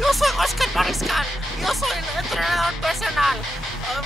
Yo soy Oscar Mariscal. Yo soy el entrenador personal. Um,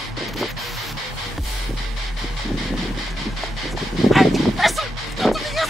ay, eso, no te digas.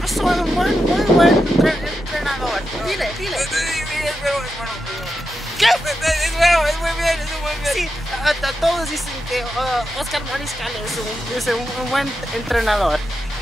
Yo soy un buen, muy buen entre- entrenador. Dile, dile. ¿Qué? Es bueno, es muy bien, es muy bien. Sí, a- a- todos dicen que uh, Oscar Mariscal es un, es un, un buen entrenador.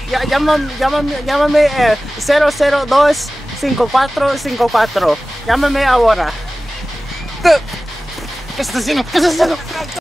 Llámame, llámame, llámame eh, 002 5454. Llámame ahora. ¿Qué estás haciendo? ¿Qué estás haciendo?